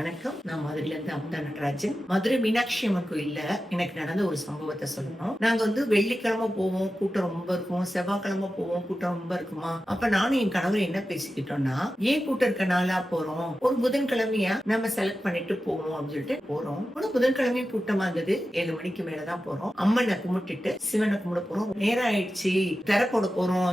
வணக்கம். நான் மதுரையில இருந்து அமுதா நடராஜன். மதுரை மீனாட்சி அம்மன் கோயில்ல எனக்கு நடந்த ஒரு சம்பவத்தை சொல்லணும். நாங்க வந்து வெள்ளிக்கிழமை போவோம். கூட்டம் ரொம்ப இருக்கும். செவ்வாய்க்கிழமை போவோம். கூட்டம் ரொம்ப இருக்குமா? அப்ப நானும் என் கணவர் என்ன பேசிக்கிட்டோம்னா ஏன் கூட்டம் இருக்க நாளா போறோம்? ஒரு புதன்கிழமையா நம்ம செலக்ட் பண்ணிட்டு போவோம் அப்படின்னு சொல்லிட்டு போறோம். ஆனா புதன்கிழமையும் கூட்டமா இருந்தது. ஏழு மணிக்கு மேலதான் போறோம். அம்மனை கும்பிட்டுட்டு சிவனை கும்பிட போறோம். நேரம் ஆயிடுச்சு. தர போட போறோம்.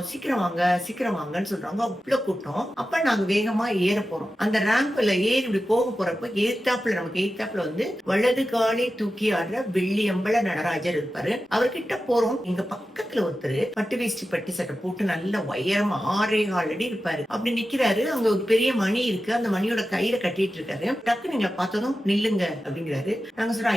சீக்கிரம் வாங்க சீக்கிரம் வாங்கன்னு சொல்றாங்க. அவ்வளவு கூட்டம். அப்ப நாங்க வேகமா ஏற போறோம். அந்த ரேம்ப்ல ஏறி இப்படி போக போறப்ப எதிர்த்தாப்புல நமக்கு எதிர்த்தாப்புல வந்து வலது காலை தூக்கி ஆடுற வெள்ளி அம்பல நடராஜர் இருப்பாரு. அவர்கிட்ட போறோம். எங்க பக்கத்துல ஒருத்தர் பட்டு வேஷ்டி பட்டு சட்டை போட்டு நல்ல உயரமா ஆறே கால் அடி இருப்பாரு. அப்படி நிக்கிறாரு. அங்க ஒரு பெரிய மணி இருக்கு. அந்த மணியோட கையில கட்டிட்டு இருக்காரு. டக்கு நீங்க பார்த்ததும் நில்லுங்க அப்படிங்கிறாரு. நாங்க சொல்றோம்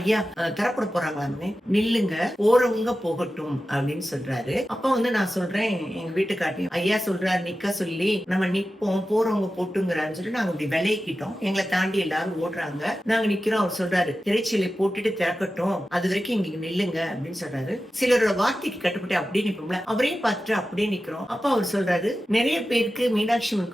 ஐயா அஹ், திறப்பட போறாங்களான்னு நில்லுங்க. போறவங்க போகட்டும். அப்படின்னு சொல்றாரு. அப்ப வந்து நான் சொல்றேன் எங்க வீட்டுக்காட்டி ஐயா சொல்றாரு நிக்க சொல்லி நம்ம நிப்போம். போறவங்க போட்டுங்கிறான்னு சொல்லி நாங்க இப்படி விளையிக்கிட்டோம் எங்களை தாண்டி எல்லாரும் ஓடுறாங்க. நாங்க நிக்கிறோம். அவர் சொல்றாரு திரைச்சீலை போட்டுட்டு திறக்கட்டும். அது வரைக்கும் இங்க நில்லுங்க அப்படின்னு சொல்றாரு. சிலரோட வார்த்தைக்கு கட்டுப்பட்டு அப்படியே நிப்போம்ல. அவரையும் பார்த்துட்டு அப்படியே நிக்கிறோம். அப்ப அவர் சொல்றாரு நிறைய பேருக்கு மீனாட்சி அம்மன்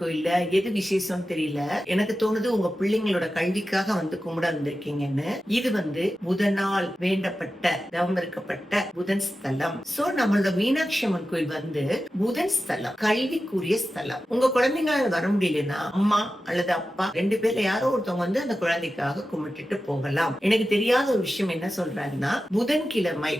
கோயில்ல எது விசேஷம் தெரியல. எனக்கு தோணுது உங்க பிள்ளைங்களோட கல்விக்காக வந்து கும்பிட வந்திருக்கீங்கன்னு. இது வந்து புதனால் வேண்டப்பட்ட தவமிருக்கப்பட்ட புதன் ஸ்தலம். சோ நம்மளோட மீனாட்சி அம்மன் கோயில் வந்து புதன் ஸ்தலம் கல்விக்குரிய ஸ்தலம். உங்க குழந்தைங்க வர முடியலன்னா அம்மா அல்லது அப்பா ரெண்டு பேர்ல யாரோ ஒருத்தவங்க வந்து அந்த குழந்தைக்காக கும்பிட்டுட்டு போகலாம். எனக்கு தெரியாத ஒரு விஷயம் என்ன சொல்றாருன்னா புதன்கிழமை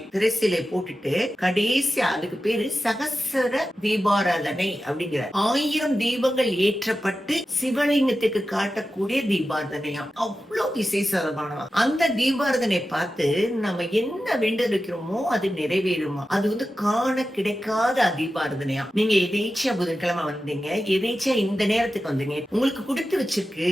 திரைசிலை போட்டுட்டு கடைசி அதுக்கு பேரு சகசர தீபாராதனை அப்படிங்கிற ஆயிரம் தீபங்கள் ஏற்றப்பட்டு சிவலிங்கத்துக்கு காட்டக்கூடிய தீபாரதனையாம் அவ்வளவு விசேஷமானவா அந்த தீபாரதனை பார்த்து நம்ம என்ன வேண்டு இருக்கிறோமோ அது நிறைவேறுமா? அது வந்து காண கிடைக்காத தீபாரதனையா? நீங்க எதேச்சியா புதன்கிழமை வந்தீங்க எதேச்சியா இந்த நேரத்துக்கு வந்தீங்க. உங்களுக்கு கொடுத்து வச்சிருக்கு.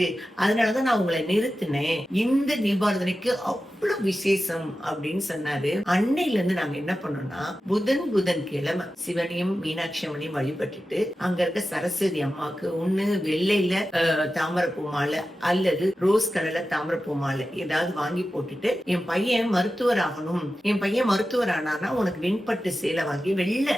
அதனாலதான் நான் உங்களை நிறுத்தினேன். இந்த தீபாரதனைக்கு அவ்வளவு விசேஷம் அப்படின்னு சொன்னாரு. அன்னையில இருந்து நாங்க என்ன பண்ணோம்னா புதன் புதன் கிழமை சிவனையும் மீனாட்சி அம்மனையும் வழிபட்டுட்டு அங்க இருக்க சரஸ்வதி அம்மாவுக்கு ஒண்ணு வெள்ளையில அஹ், தாமரைப்பூ மாலை அல்லது ரோஸ் கலர்ல தாமரைப்பூ மாலை ஏதாவது வாங்கி போட்டுட்டு என் பையன் மருத்துவர் ஆகணும். என் பையன் மருத்துவர் ஆனானா உனக்கு வெண்பட்டு சேலை வாங்கி வெள்ளை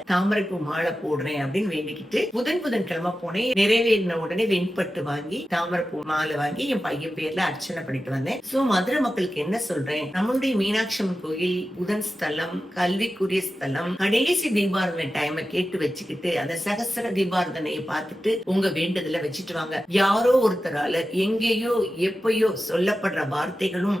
தாமரைப்பூ மாலை போடுறேன் அப்படின்னு வேண்டிக்கிட்டு புதன் புதன் கிழமை போனேன். நிறைவேறின உடனே வெண்பட்டு வாங்கி தாமரைப்பூ மாலை வாங்கி என் பையன் பேர்ல அர்ச்சனை பண்ணிட்டு வந்தேன். சோ மதுரை மக்களுக்கு என்ன சொல்றேன்? நம்மளுடைய மீனாட்சி அம்மன் கோயில் புதன் ஸ்தலம் கல்விக்குரிய ஸ்தலம் கடைசி தீபாரதனை டைமை கேட்டு வச்சுக்கிட்டு அந்த சகசர தீபாரதனையை பார்த்துட்டு உங்க வேண்டுதல வச்சுட்டு வாங்க. யாரோ ஒருத்தரால எங்கேயோ எப்பயோ சொல்லப்படுற வார்த்தைகளும்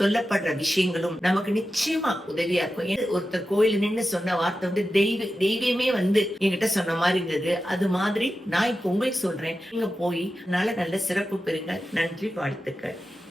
சொல்லப்படுற விஷயங்களும் நமக்கு நிச்சயமா உதவியா இருக்கும். ஒருத்தர் கோயில் நின்னு சொன்ன வார்த்தை வந்து தெய்வ தெய்வமே வந்து என்கிட்ட சொன்ன மாதிரி இருந்தது. அது மாதிரி நான் இப்ப உங்களுக்கு சொல்றேன். நீங்க போய் நல்ல நல்ல சிறப்பு பெறுங்க நன்றி வாழ்த்துக்கள்.